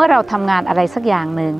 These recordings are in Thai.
มื่อเราทำงานอะไรสักอย่างหนึ่ง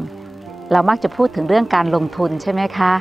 เรามักจะพูดถึงเรื่องการลงทุนใช่ไหมคะ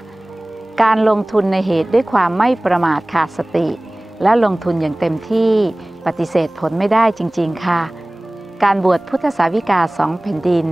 การลงทุนในเหตุด้วยความไม่ประมาทขาดสติ และลงทุนอย่างเต็มที่ปฏิเสธผลไม่ได้จริง ๆ ค่ะ การบวชพุทธสาวิกาสองแผ่นดิน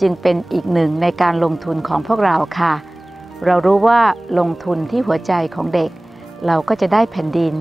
จึงเป็นอีกหนึ่งในการลงทุนของพวกเราค่ะ เรารู้ว่าลงทุนที่หัวใจของเด็ก เราก็จะได้แผ่นดิน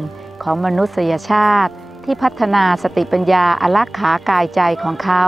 ของมนุษยชาติ ที่พัฒนาสติปัญญาอลักขากายใจของเขา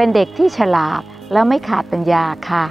เป็นเด็กที่ฉลาดแล้วไม่ขาดปัญญาค่ะ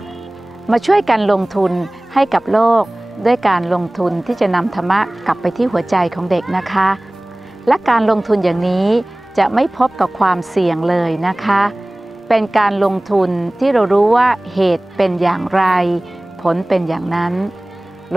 มาช่วยกันลงทุนให้กับโลก ด้วยการลงทุนที่จะนำธรรมะกลับไปที่หัวใจของเด็กนะคะ และการลงทุนอย่างนี้จะไม่พบกับความเสี่ยงเลยนะคะ เป็นการลงทุนที่เรารู้ว่าเหตุเป็นอย่างไร ผลเป็นอย่างนั้น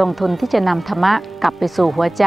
ลงทุนที่จะนำธรรมะกลับไปสู่หัวใจ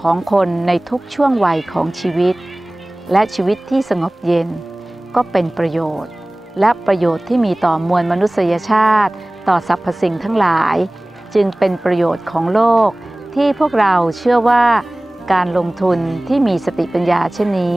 ของคนในทุกช่วงวัยของชีวิต และชีวิตที่สงบเย็น ก็เป็นประโยชน์ และประโยชน์ที่มีต่อมวลมนุษยชาติ ต่อสรรพสิ่งทั้งหลาย จึงเป็นประโยชน์ของโลก ที่พวกเราเชื่อว่า การลงทุนที่มีสติปัญญาเช่นนี้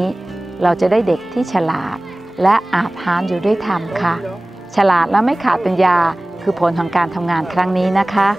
เราจะได้เด็กที่ฉลาด และอาจหารอยู่ด้วยธรรมค่ะ ฉลาดและไม่ขาดปัญญาคือผลของการทำงานครั้งนี้นะคะ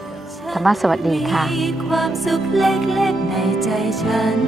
ธรรมะสวัสดีค่ะความสุขเล็กๆในใจฉัน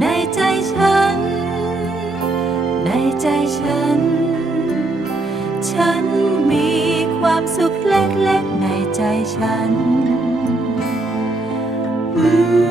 ในใจ ใจฉัน ฉันมีความสุขเล็กๆในใจฉันอืม